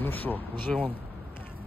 Ну что, уже он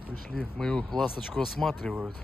пришли, мою ласточку осматривают.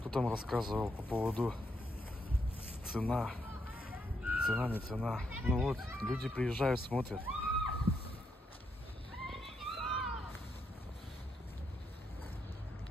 Кто там рассказывал по поводу цена. Цена, не цена. Ну вот, люди приезжают, смотрят.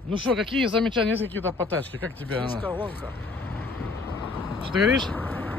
Ну что, какие замечания, есть какие-то по тачке? Как тебе она? Русская гонка. Что ты говоришь?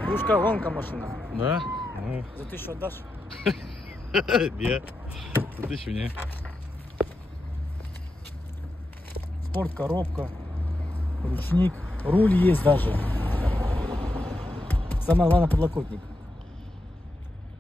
Русская гонка машина. Да? Ну, За тысячу отдашь? нет. Тысячу не. Спорт, коробка, ручник, руль есть даже. Самое главное подлокотник.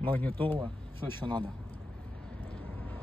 Магнитола. Что еще надо?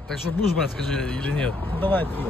Так что будешь брать, скажи, или нет? Ну давай две.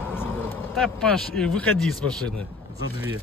Да Паш, и выходи с машины за две.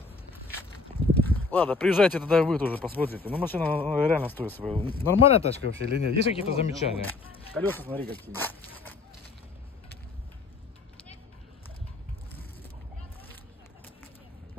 Ладно, приезжайте тогда вы тоже посмотрите. Ну машина реально стоит свою. Нормальная тачка вообще или нет? Есть какие-то Ну, замечания? Колеса смотри какие.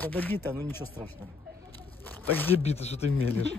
Правда битая, но ничего страшного. Так где биты, что ты мелешь?